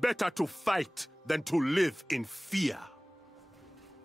Better to fight than to live in fear.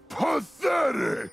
Pathetic!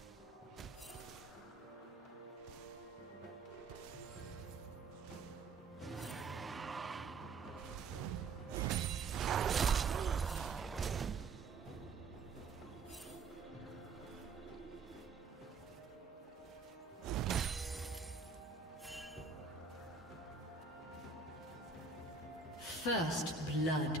First blood.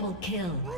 Double kill.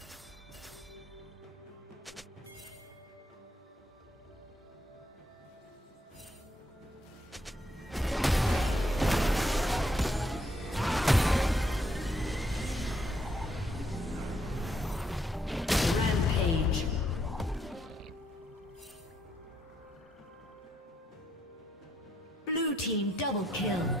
Team double kill.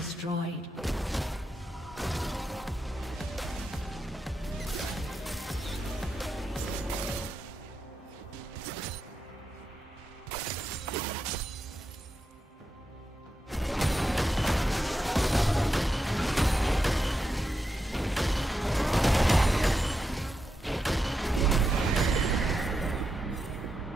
Destroyed.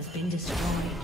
Has been destroyed.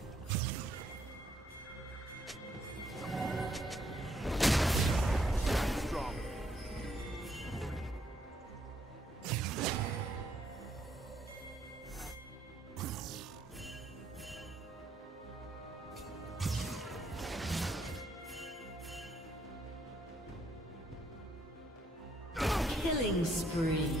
Killing spree.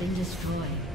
been destroyed.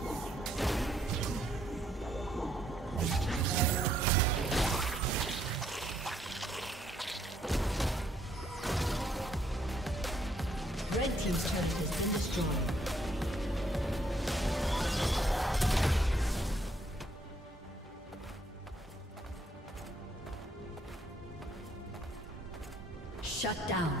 Shut down.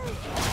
Huh?